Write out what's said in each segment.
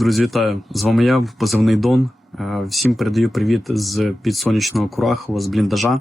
Друзі, вітаю! З вами я, позивний Дон. Е, Всім передаю привіт з підсонячного Курахова, з бліндажа.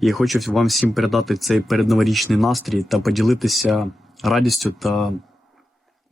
І хочу вам всім передати цей передноворічний настрій та поділитися радістю та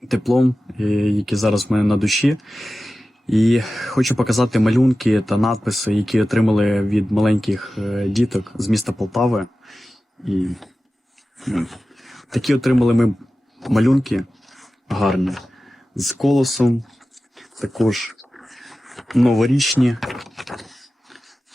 теплом, е, які зараз в мене на душі. І хочу показати малюнки та надписи, які отримали від маленьких е, діток з міста Полтави. І такі отримали ми малюнки гарні з колосом, також новорічні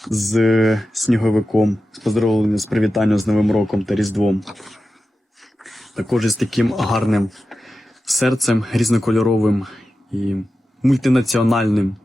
з сніговиком, з поздоровленням з привітанням з Новим роком та Різдвом. Також із таким гарним серцем різнокольоровим і мультинаціональним.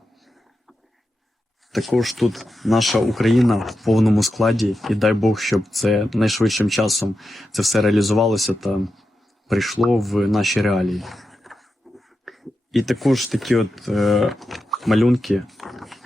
Також тут наша Україна в повному складі, і дай Бог, щоб це найшвидшим часом це все реалізувалося та прийшло в наші реалії. І також такі от е, малюнки.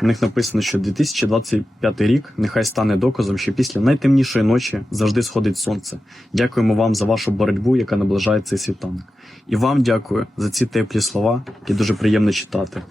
В них написано, що 2025 рік нехай стане доказом, що після найтемнішої ночі завжди сходить сонце. Дякуємо вам за вашу боротьбу, яка наближає цей світанок. І вам дякую за ці теплі слова, які дуже приємно читати.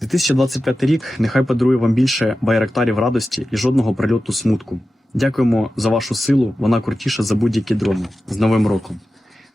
2025 рік нехай подарує вам більше байрактарів радості і жодного прильоту смутку. Дякуємо за вашу силу, вона крутіша за будь-які дрони. З Новим роком.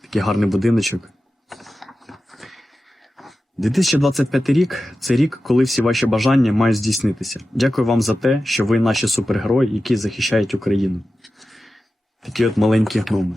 Такий гарний будиночок. 2025 рік це рік, коли всі ваші бажання мають здійснитися. Дякую вам за те, що ви наші супергерої, які захищають Україну. Такі от маленькі гноми.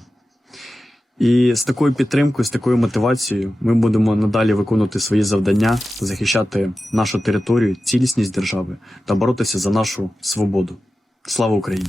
І з такою підтримкою, з такою мотивацією ми будемо надалі виконувати свої завдання, захищати нашу територію, цілісність держави та боротися за нашу свободу. Слава Україні!